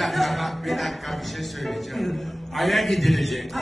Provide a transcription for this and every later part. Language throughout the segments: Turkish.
dakika bak bir dakika bir şey söyleyeceğim. Ay'a gidilecek.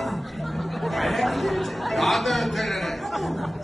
Ay'a gidilecek. Daha da ötelere.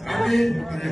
Tabii hani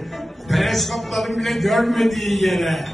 teleskopların bile görmediği yere.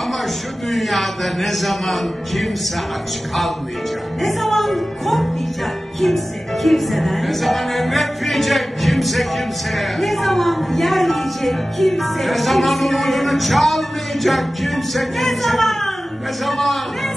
Ama şu dünyada ne zaman kimse aç kalmayacak. Ne zaman korkmayacak kimse kimseden. Ne zaman emretmeyecek kimse kimseye. Ne zaman yer yiyecek kimse Ne zaman umudunu çalmayacak kimse kimse. Ne zaman? Ne zaman? Ne